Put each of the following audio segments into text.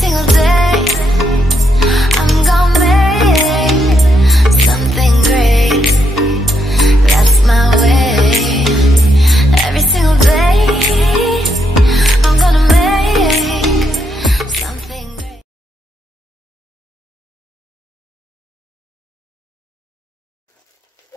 single day.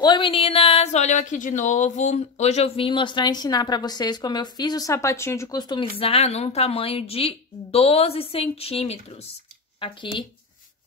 Oi meninas, olha eu aqui de novo. Hoje eu vim mostrar, ensinar pra vocês como eu fiz o sapatinho de customizar num tamanho de 12 centímetros. Aqui,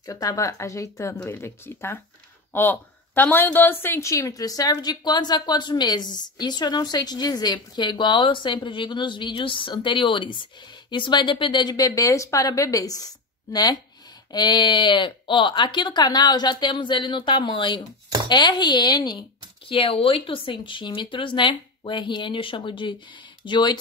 que eu tava ajeitando ele aqui, tá? Ó, tamanho 12 centímetros, serve de quantos a quantos meses? Isso eu não sei te dizer, porque é igual eu sempre digo nos vídeos anteriores. Isso vai depender de bebês para bebês, né? É, ó, aqui no canal já temos ele no tamanho RN, que é 8 centímetros, né? O RN eu chamo de, de 8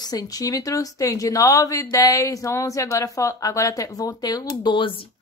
centímetros. Tem de 9, 10, 11, agora, agora te, vão ter o 12,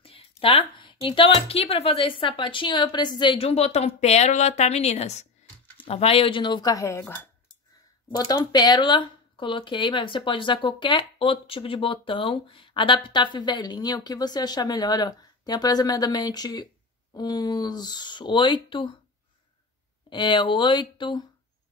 tá? Então aqui pra fazer esse sapatinho eu precisei de um botão pérola, tá, meninas? Lá vai eu de novo carrego. Botão pérola, coloquei, mas você pode usar qualquer outro tipo de botão, adaptar a fivelinha, o que você achar melhor, ó. Tem aproximadamente uns oito, é, oito,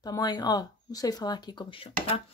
tamanho, ó, não sei falar aqui como chama, tá?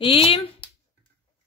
E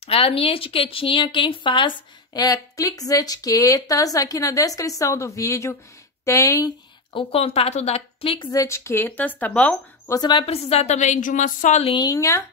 a minha etiquetinha, quem faz é Cliques Etiquetas, aqui na descrição do vídeo tem o contato da Cliques Etiquetas, tá bom? Você vai precisar também de uma solinha,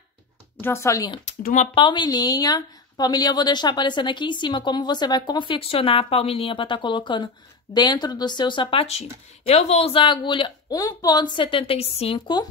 de uma solinha, de uma palmilhinha. Palmilhinha eu vou deixar aparecendo aqui em cima como você vai confeccionar a palmilhinha para estar tá colocando dentro do seu sapatinho. Eu vou usar a agulha 1.75,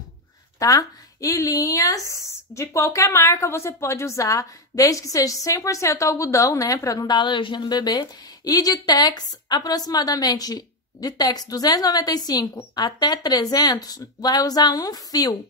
tá? E linhas de qualquer marca você pode usar, desde que seja 100% algodão, né? Para não dar alergia no bebê. E de tex, aproximadamente de tex 295 até 300, vai usar um fio.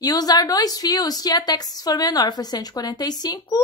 E usar dois fios, se a tex for menor, for 145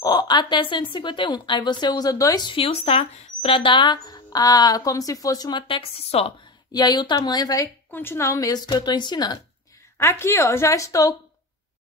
ou até 151. Aí você usa dois fios, tá? Pra dar a, como se fosse uma tex só. E aí o tamanho vai continuar o mesmo que eu tô ensinando. Aqui, ó, já estou,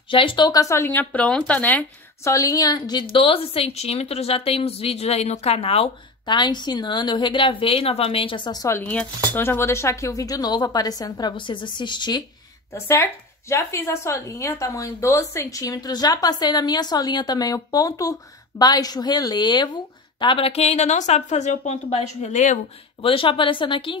já estou com a solinha pronta, né? Solinha de 12 centímetros, já temos vídeos aí no canal, tá? Ensinando, eu regravei novamente essa solinha, então já vou deixar aqui o vídeo novo aparecendo para vocês assistir, tá certo? Já fiz a solinha, tamanho 12 centímetros, já passei na minha solinha também o ponto baixo relevo, tá? Para quem ainda não sabe fazer o ponto baixo relevo, eu vou deixar aparecendo aqui em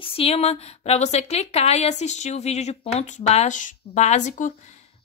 cima para você clicar e assistir o vídeo de pontos baixos básico,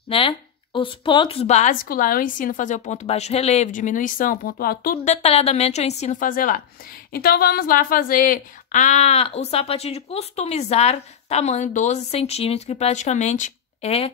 né? Os pontos básicos lá eu ensino fazer o ponto baixo relevo, diminuição, ponto alto, tudo detalhadamente eu ensino fazer lá. Então vamos lá fazer a, o sapatinho de customizar tamanho 12 centímetros, que praticamente é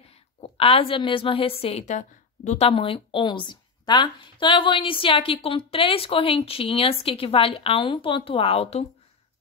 quase a mesma receita do tamanho 11 tá? Então, eu vou iniciar aqui com três correntinhas, que equivale a um ponto alto,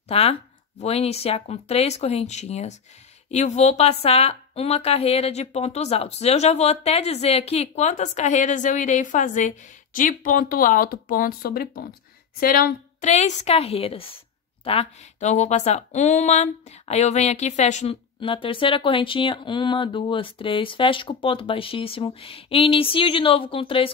tá? Vou iniciar com três correntinhas e vou passar uma carreira de pontos altos. Eu já vou até dizer aqui quantas carreiras eu irei fazer de ponto alto, ponto sobre ponto. Serão três carreiras, tá? Então, eu vou passar uma, aí eu venho aqui, fecho na terceira correntinha, uma, duas, três, fecho com ponto baixíssimo, inicio de novo com três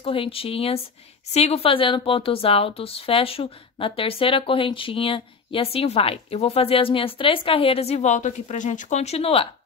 correntinhas, sigo fazendo pontos altos, fecho na terceira correntinha e assim vai. Eu vou fazer as minhas três carreiras e volto aqui pra gente continuar.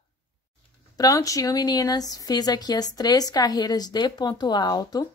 Prontinho, meninas, fiz aqui as três carreiras de ponto alto,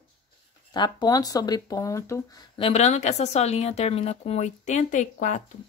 tá? Ponto sobre ponto. Lembrando que essa solinha termina com 84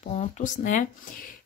pontos, né?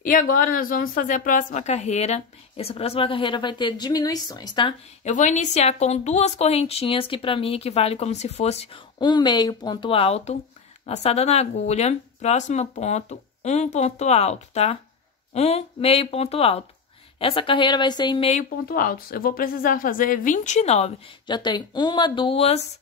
E agora nós vamos fazer a próxima carreira. Essa próxima carreira vai ter diminuições, tá? Eu vou iniciar com duas correntinhas, que pra mim equivale como se fosse um meio ponto alto. Laçada na agulha, próximo ponto, um ponto alto, tá? Um meio ponto alto. Essa carreira vai ser em meio ponto alto. Eu vou precisar fazer 29. Já tem uma, duas,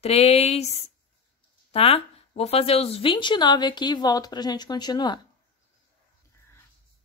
três, tá? Vou fazer os 29 aqui e volto pra gente continuar.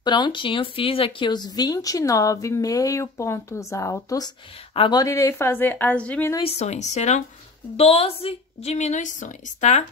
Prontinho, fiz aqui os 29 meio pontos altos. Agora, irei fazer as diminuições. Serão 12 diminuições, tá?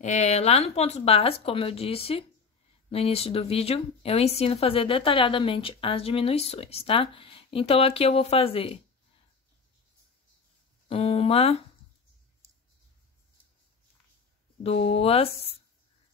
É, lá no pontos básicos, como eu disse no início do vídeo, eu ensino a fazer detalhadamente as diminuições, tá? Então, aqui eu vou fazer uma, duas,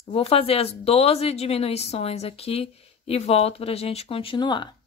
Vou fazer as 12 diminuições aqui e volto pra gente continuar.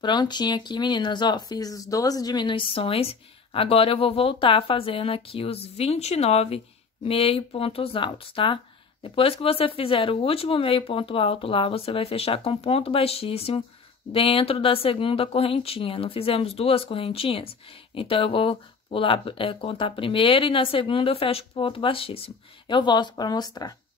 Prontinho aqui, meninas, ó, fiz as 12 diminuições. Agora, eu vou voltar fazendo aqui os 29 meio pontos altos, tá? Depois que você fizer o último meio ponto alto lá, você vai fechar com ponto baixíssimo dentro da segunda correntinha. Não fizemos duas correntinhas? Então, eu vou pular, é, contar primeiro e na segunda eu fecho com ponto baixíssimo. Eu volto para mostrar.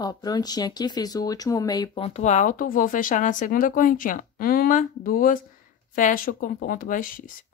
Ó, prontinho aqui, fiz o último meio ponto alto, vou fechar na segunda correntinha. Uma, duas, fecho com ponto baixíssimo,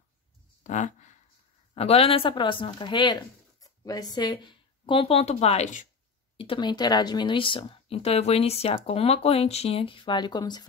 tá? Agora, nessa próxima carreira, vai ser com ponto baixo e também terá diminuição. Então, eu vou iniciar com uma correntinha, que vale como se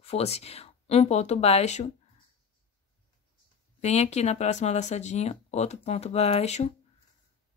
fosse um ponto baixo. Vem aqui na próxima laçadinha, outro ponto baixo.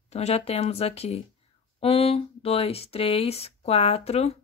Então, já temos aqui um, dois, três, quatro,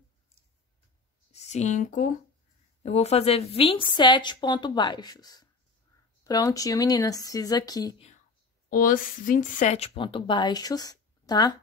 cinco. Eu vou fazer 27 pontos baixos. Prontinho, meninas, fiz aqui os 27 pontos baixos, tá?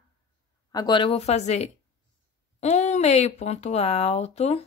Agora, eu vou fazer um meio ponto alto.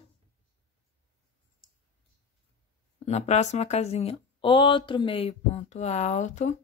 Na próxima casinha, outro meio ponto alto.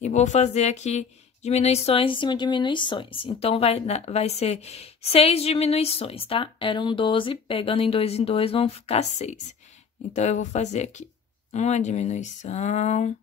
E vou fazer aqui diminuições em cima de diminuições. Então, vai, vai ser seis diminuições, tá? Eram 12, pegando em dois em dois, vão ficar seis. Então, eu vou fazer aqui uma diminuição.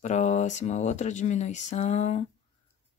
Próxima, outra diminuição,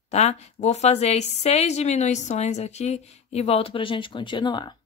tá? Vou fazer as seis diminuições aqui e volto pra gente continuar.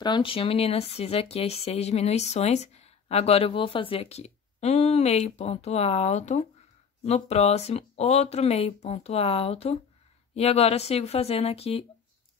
Prontinho, meninas, fiz aqui as seis diminuições. Agora, eu vou fazer aqui um meio ponto alto, no próximo, outro meio ponto alto, e agora sigo fazendo aqui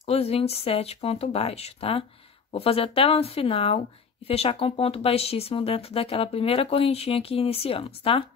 os 27 ponto baixo, tá? Vou fazer até lá no final e fechar com ponto baixíssimo dentro daquela primeira correntinha que iniciamos, tá?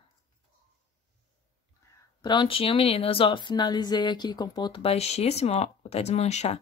Prontinho, meninas, ó, finalizei aqui com ponto baixíssimo, ó, vou até desmanchar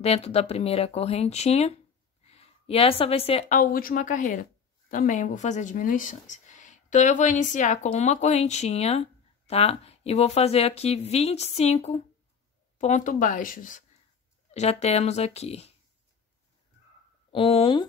dentro da primeira correntinha. E essa vai ser a última carreira. Também vou fazer diminuições. Então, eu vou iniciar com uma correntinha, tá? E vou fazer aqui 25 pontos baixos. Já temos aqui. Um,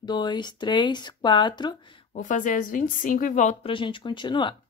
dois, três, quatro. Vou fazer as 25 e volto pra gente continuar.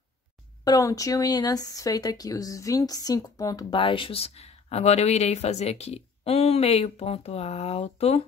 Prontinho, meninas, feito aqui os 25 pontos baixos. Agora, eu irei fazer aqui um meio ponto alto.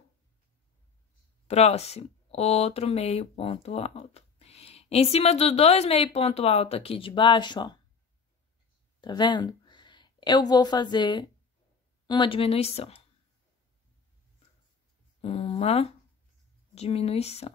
Próximo, outro meio ponto alto. Em cima dos dois meio ponto alto aqui de baixo, ó. Tá vendo? Eu vou fazer uma diminuição. Uma diminuição.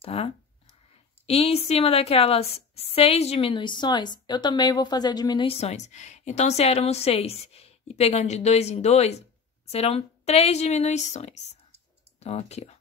Tá? E em cima daquelas seis diminuições, eu também vou fazer diminuições. Então, se éramos seis e pegando de dois em dois, serão três diminuições. Então, aqui, ó.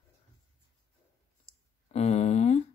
Um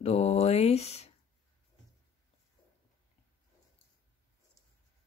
dois,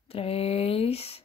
três,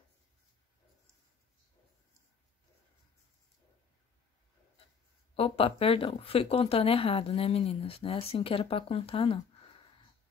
Opa, perdão, fui contando errado, né, meninas? Não é assim que era pra contar, não.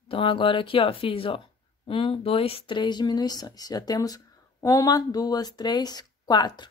Então, agora aqui, ó, fiz, ó, um, dois, três diminuições. Já temos uma, duas, três, quatro.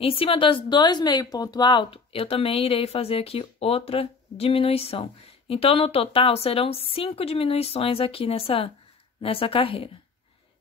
Em cima dos dois meio ponto alto, eu também irei fazer aqui outra diminuição. Então, no total, serão cinco diminuições aqui nessa, nessa carreira.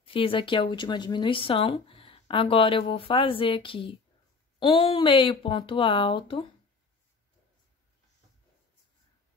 Fiz aqui a última diminuição. Agora, eu vou fazer aqui um meio ponto alto.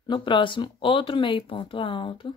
No próximo, outro meio ponto alto.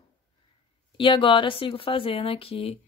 E agora, sigo fazendo aqui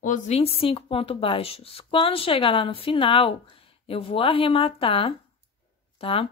os 25 pontos baixos. Quando chegar lá no final, eu vou arrematar, tá?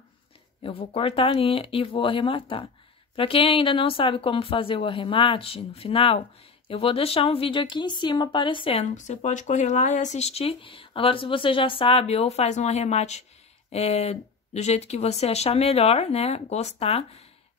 Eu vou cortar a linha e vou arrematar. Para quem ainda não sabe como fazer o arremate no final, eu vou deixar um vídeo aqui em cima aparecendo. Você pode correr lá e assistir. Agora, se você já sabe ou faz um arremate é, do jeito que você achar melhor, né? Gostar,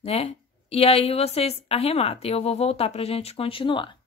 né? E aí, vocês arrematam. E eu vou voltar pra gente continuar.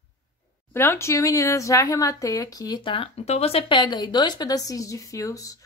Prontinho, meninas, já arrematei aqui, tá? Então, você pega aí dois pedacinhos de fios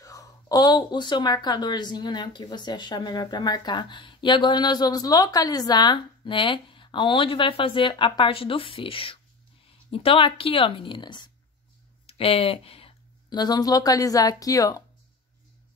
ou o seu marcadorzinho, né, o que você achar melhor para marcar. E agora nós vamos localizar, né, aonde vai fazer a parte do fecho. Então, aqui, ó, meninas, é, nós vamos localizar aqui, ó,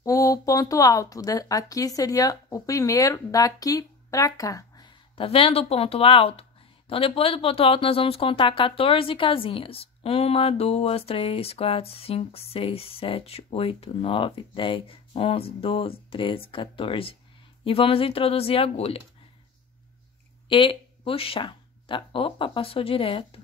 o ponto alto. Aqui seria o primeiro daqui pra cá. Tá vendo o ponto alto? Então, depois do ponto alto, nós vamos contar 14 casinhas. Uma, duas, três, quatro, cinco, seis, sete, oito, nove, dez, onze, doze, treze, 14. E vamos introduzir a agulha. E puxar, tá? Opa, passou direto.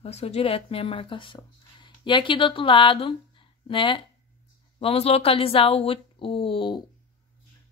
Passou direto minha marcação. E aqui do outro lado, né, vamos localizar o, o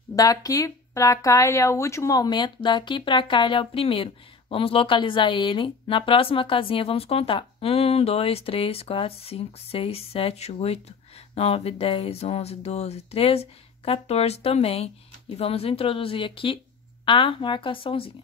daqui pra cá ele é o último aumento, daqui pra cá ele é o primeiro. Vamos localizar ele. Na próxima casinha, vamos contar. 1, 2, 3, 4, 5, 6, 7, 8, 9, 10, 11, 12, 13, 14 também. E vamos introduzir aqui a marcaçãozinha.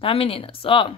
Tá, meninas? Ó,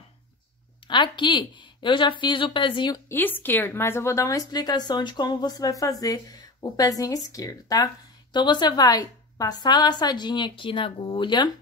aqui eu já fiz o pezinho esquerdo, mas eu vou dar uma explicação de como você vai fazer o pezinho esquerdo, tá? Então, você vai passar a laçadinha aqui na agulha.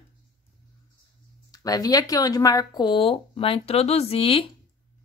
Vai vir aqui onde marcou, vai introduzir,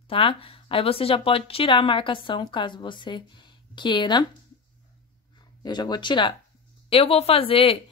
tá? Aí você já pode tirar a marcação, caso você queira. Eu já vou tirar. Eu vou fazer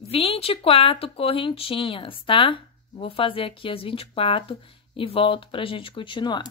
24 correntinhas, tá? Vou fazer aqui as 24 e volto pra gente continuar.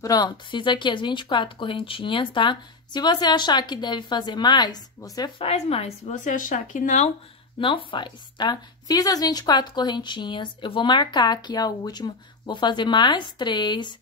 Pronto, fiz aqui as 24 correntinhas, tá? Se você achar que deve fazer mais, você faz mais. Se você achar que não, não faz, tá? Fiz as 24 correntinhas, eu vou marcar aqui a última, vou fazer mais três,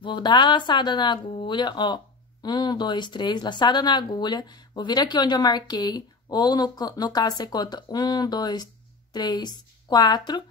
vou dar a laçada na agulha, ó, um, dois, três, laçada na agulha, vou vir aqui onde eu marquei, ou no, no caso você conta um, dois, três, quatro,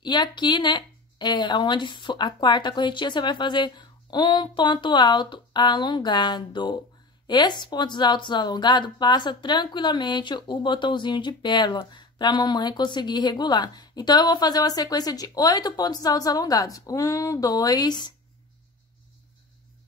e aqui, né, é onde a quarta correntinha você vai fazer um ponto alto alongado. Esses pontos altos alongados passa tranquilamente o botãozinho de pérola para a mamãe conseguir regular. Então, eu vou fazer uma sequência de oito pontos altos alongados. Um, dois,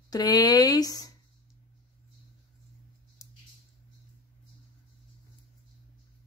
três,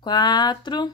quatro.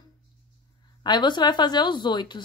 Aí, você vai fazer os oito.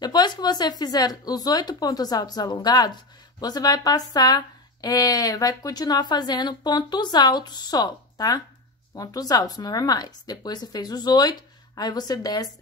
Depois que você fizer os oito pontos altos alongados, você vai passar é, vai continuar fazendo pontos altos só, tá? Pontos altos normais. Depois você fez os oito, aí você desce,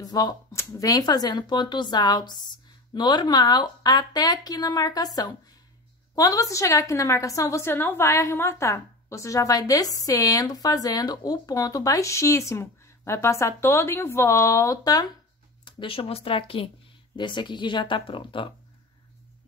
vem fazendo pontos altos normal até aqui na marcação. Quando você chegar aqui na marcação, você não vai arrematar. Você já vai descendo, fazendo o ponto baixíssimo. Vai passar todo em volta. Deixa eu mostrar aqui. Desse aqui que já tá pronto, ó.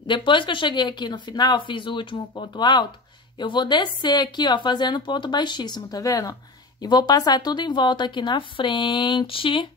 Depois que eu cheguei aqui no final, fiz o último ponto alto, eu vou descer aqui, ó, fazendo ponto baixíssimo, tá vendo? E vou passar tudo em volta aqui na frente.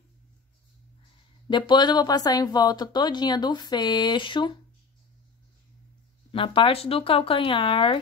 Depois eu vou passar em volta todinha do fecho. Na parte do calcanhar.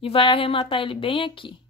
E vai arrematar ele bem aqui.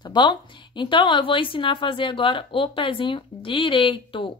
Tá bom? Então, eu vou ensinar a fazer agora o pezinho direito.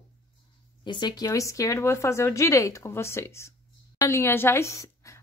Esse aqui é o esquerdo, vou fazer o direito com vocês. A, linha já,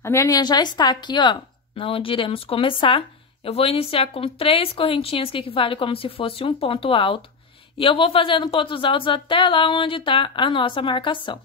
a minha linha já está aqui, ó, onde iremos começar. Eu vou iniciar com três correntinhas que equivale como se fosse um ponto alto. E eu vou fazendo pontos altos até lá onde tá a nossa marcação,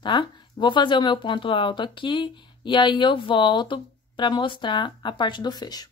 tá? Vou fazer o meu ponto alto aqui e aí eu volto para mostrar a parte do fecho.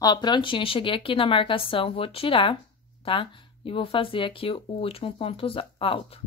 Ó, prontinho, cheguei aqui na marcação, vou tirar, tá? E vou fazer aqui o último ponto alto.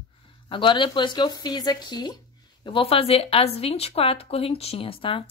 Agora, depois que eu fiz aqui, eu vou fazer as 24 correntinhas, tá?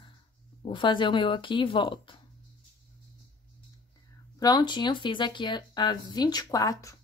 Vou fazer o meu aqui e volto. Prontinho, fiz aqui as 24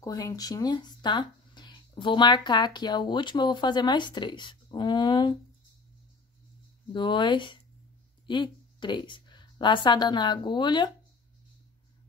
correntinhas, tá? Vou marcar aqui a última, eu vou fazer mais três. Um, dois e três. Laçada na agulha.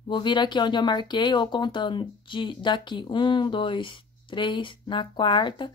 Vou vir aqui onde eu marquei, ou contando de daqui um, dois, três, na quarta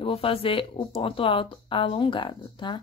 eu vou fazer o ponto alto alongado, tá?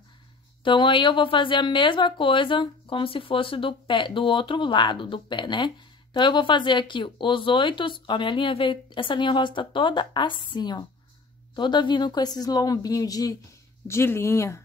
Então, aí eu vou fazer a mesma coisa como se fosse do pé, do outro lado do pé, né? Então, eu vou fazer aqui os oito, ó, minha linha veio, essa linha rosa tá toda assim, ó. Toda vindo com esses lombinhos de, de linha.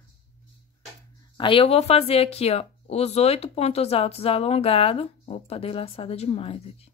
Aí, eu vou fazer aqui, ó, os oito pontos altos alongados. Opa, dei laçada demais aqui.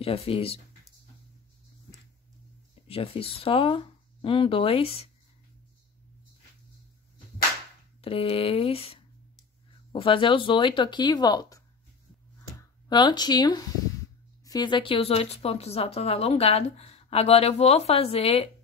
Já fiz Já fiz só um, dois, três. Vou fazer os oito aqui e volto. Prontinho. Fiz aqui os oito pontos altos alongados. Agora, eu vou fazer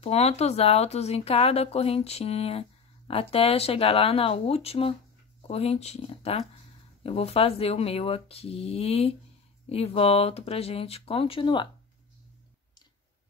pontos altos em cada correntinha até chegar lá na última correntinha, tá? Eu vou fazer o meu aqui e volto pra gente continuar.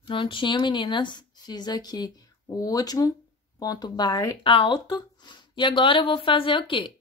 Prontinho, meninas. Fiz aqui o último ponto bar alto. E agora eu vou fazer o quê?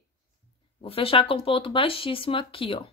Vou fechar com ponto baixíssimo aqui, ó.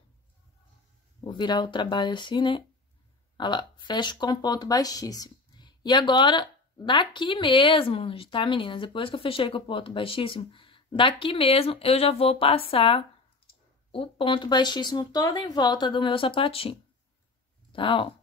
Vou virar o trabalho assim, né? Olha lá, fecho com ponto baixíssimo. E agora, daqui mesmo, tá, meninas? Depois que eu fechei com ponto baixíssimo, daqui mesmo eu já vou passar o ponto baixíssimo todo em volta do meu sapatinho, tá, ó.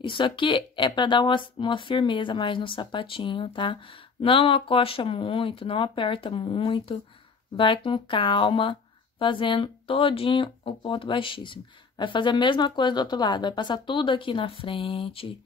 Isso aqui é para dar uma, uma firmeza mais no sapatinho, tá? Não acocha muito, não aperta muito, vai com calma, fazendo todinho o ponto baixíssimo. Vai fazer a mesma coisa do outro lado, vai passar tudo aqui na frente,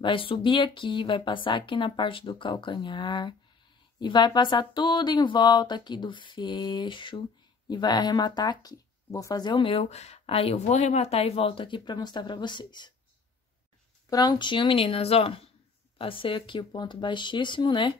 vai subir aqui, vai passar aqui na parte do calcanhar, e vai passar tudo em volta aqui do fecho, e vai arrematar aqui. Vou fazer o meu, aí eu vou arrematar e volto aqui pra mostrar pra vocês. Prontinho, meninas, ó. Passei aqui o ponto baixíssimo, né?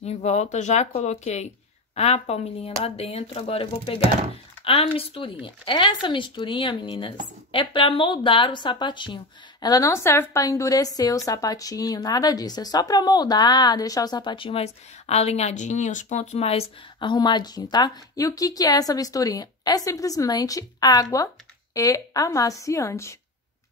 Em volta, já coloquei a palmilhinha lá dentro. Agora, eu vou pegar a misturinha. Essa misturinha, meninas, é pra moldar o sapatinho. Ela não serve pra endurecer o sapatinho, nada disso. É só pra moldar, deixar o sapatinho mais alinhadinho, os pontos mais arrumadinho, tá? E o que que é essa misturinha? É simplesmente água e amaciante,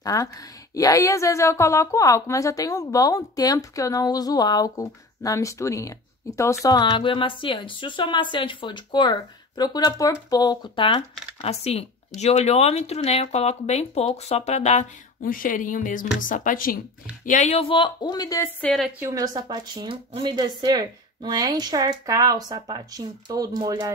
tá? E aí, às vezes, eu coloco álcool, mas já tem um bom tempo que eu não uso álcool na misturinha. Então, só água e amaciante. Se o seu amaciante for de cor, procura pôr pouco, tá? Assim, de olhômetro, né? Eu coloco bem pouco, só pra dar um cheirinho mesmo no sapatinho. E aí, eu vou umedecer aqui o meu sapatinho. Umedecer não é encharcar o sapatinho todo, molhar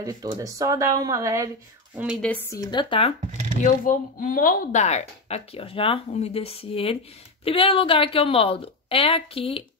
ele todo. É só dar uma leve umedecida, tá? E eu vou moldar aqui, ó, já umedeci ele. Primeiro lugar que eu moldo é aqui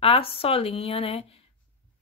a solinha, né?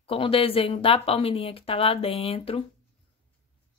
Com o desenho da palmilhinha que tá lá dentro.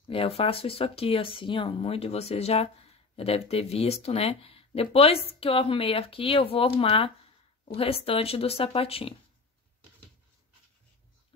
É, eu faço isso aqui, assim, ó, muitos de vocês já, já devem ter visto, né? Depois que eu arrumei aqui, eu vou arrumar o restante do sapatinho.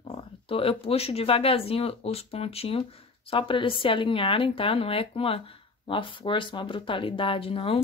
Ó, tô, eu puxo devagarzinho os pontinhos só para eles se alinharem, tá? Não é com uma, uma força, uma brutalidade, não.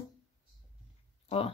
Ó.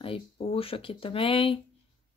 Aí puxo aqui também,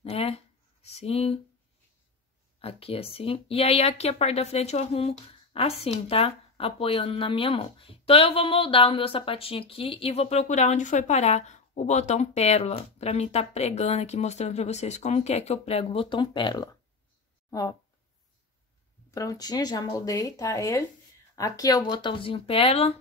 né? Assim. Aqui assim. E aí aqui a parte da frente eu arrumo assim, tá? Apoiando na minha mão. Então eu vou moldar o meu sapatinho aqui e vou procurar onde foi parar o botão pérola. Pra mim tá pregando aqui, mostrando pra vocês como que é que eu prego o botão pérola. Ó, Prontinho, já moldei, tá? Ele. Aqui é o botãozinho pérola.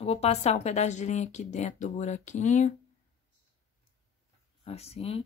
vou passar um pedaço de linha aqui dentro do buraquinho. Assim.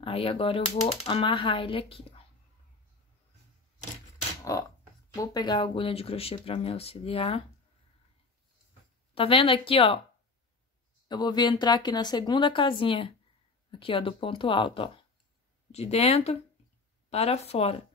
Aí, agora eu vou amarrar ele aqui, ó. Ó, vou pegar a agulha de crochê pra me auxiliar. Tá vendo aqui, ó? Eu vou vir entrar aqui na segunda casinha. Aqui, ó, do ponto alto, ó. De dentro para fora.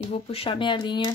E vou puxar minha linha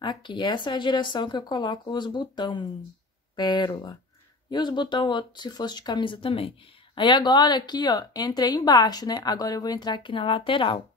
aqui. Essa é a direção que eu coloco os botão pérola. E os botão outro, se fosse de camisa também. Aí agora aqui, ó, entrei embaixo, né? Agora eu vou entrar aqui na lateral.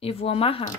E vou amarrar.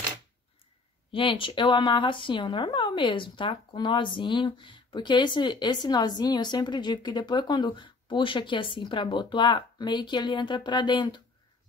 Gente, eu amarro assim, ó, normal mesmo, tá? Com nozinho. Porque esse, esse nozinho, eu sempre digo que depois quando puxa aqui assim pra botoar, meio que ele entra pra dentro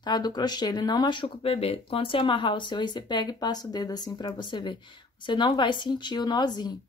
tá? Do crochê, ele não machuca o bebê. Quando você amarrar o seu aí, você pega e passa o dedo assim pra você ver. Você não vai sentir o nozinho.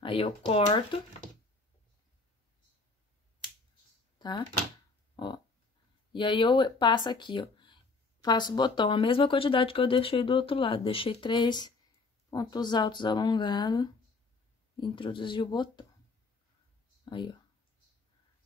Aí eu corto. Tá? Ó. E aí eu passo aqui, ó. Faço o botão, a mesma quantidade que eu deixei do outro lado. Deixei três pontos altos alongados. Introduzi o botão. Aí, ó.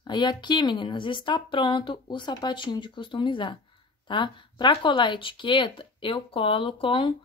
Aí aqui, meninas, está pronto o sapatinho de customizar tá? Para colar a etiqueta, eu colo com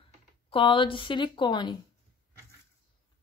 cola de silicone.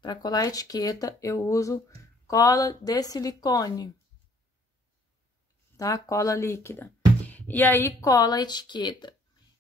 Para colar a etiqueta, eu uso cola de silicone. tá? Cola líquida. E aí, cola a etiqueta.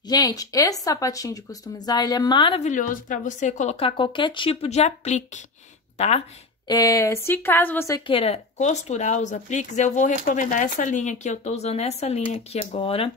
Gente, esse sapatinho de customizar, ele é maravilhoso para você colocar qualquer tipo de aplique, tá? É, se caso você queira costurar os apliques, eu vou recomendar essa linha aqui. Eu tô usando essa linha aqui agora,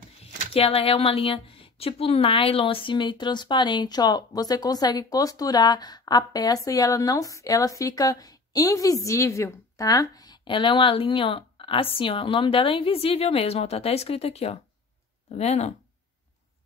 que ela é uma linha tipo nylon, assim, meio transparente, ó. Você consegue costurar a peça e ela não, ela fica invisível, tá? Ela é uma linha, ó, assim, ó. O nome dela é invisível mesmo, ó. Tá até escrito aqui, ó. Tá vendo?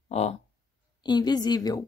Ó, invisível.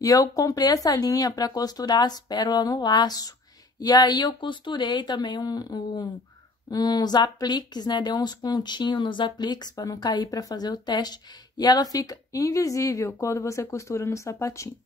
E eu comprei essa linha para costurar as pérolas no laço. E aí eu costurei também um, um, uns apliques, né? Dei uns pontinhos nos apliques para não cair para fazer o teste. E ela fica invisível quando você costura no sapatinho,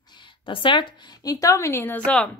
tá certo? Então, meninas, ó,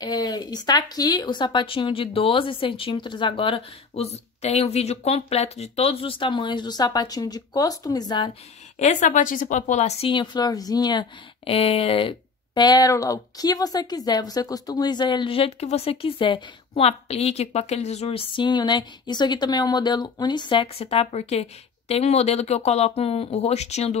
é, está aqui o sapatinho de 12 centímetros. Agora os, tem o vídeo completo de todos os tamanhos do sapatinho de customizar. Esse sapatinho você pode pôr lacinho, florzinha, é, pérola, o que você quiser. Você customiza ele do jeito que você quiser. Com aplique, com aqueles ursinhos, né? Isso aqui também é um modelo unissex, tá? Porque tem um modelo que eu coloco um, o rostinho do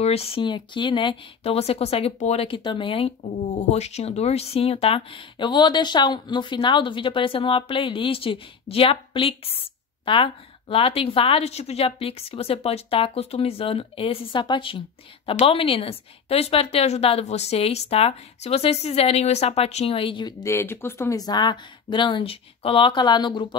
ursinho aqui, né? Então, você consegue pôr aqui também hein? o rostinho do ursinho, tá? Eu vou deixar um, no final do vídeo aparecendo uma playlist de apliques, tá? Lá tem vários tipos de apliques que você pode estar tá customizando esse sapatinho. Tá bom, meninas? Então, eu espero ter ajudado vocês, tá? Se vocês fizerem o sapatinho aí de, de, de customizar grande, coloca lá no grupo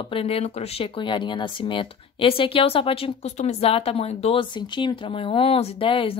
Aprendendo Crochê com Yarinha Nascimento. Esse aqui é o sapatinho customizar, tamanho 12 centímetros, tamanho 11, 10,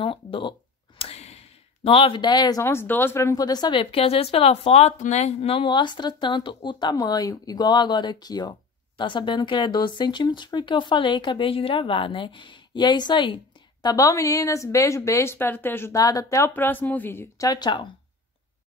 9, 10, 11, 12, pra mim poder saber. Porque às vezes pela foto, né, não mostra tanto o tamanho. Igual agora aqui, ó. Tá sabendo que ele é 12 centímetros porque eu falei e acabei de gravar, né? E é isso aí. Tá bom, meninas? Beijo, beijo. Espero ter ajudado. Até o próximo vídeo. Tchau, tchau.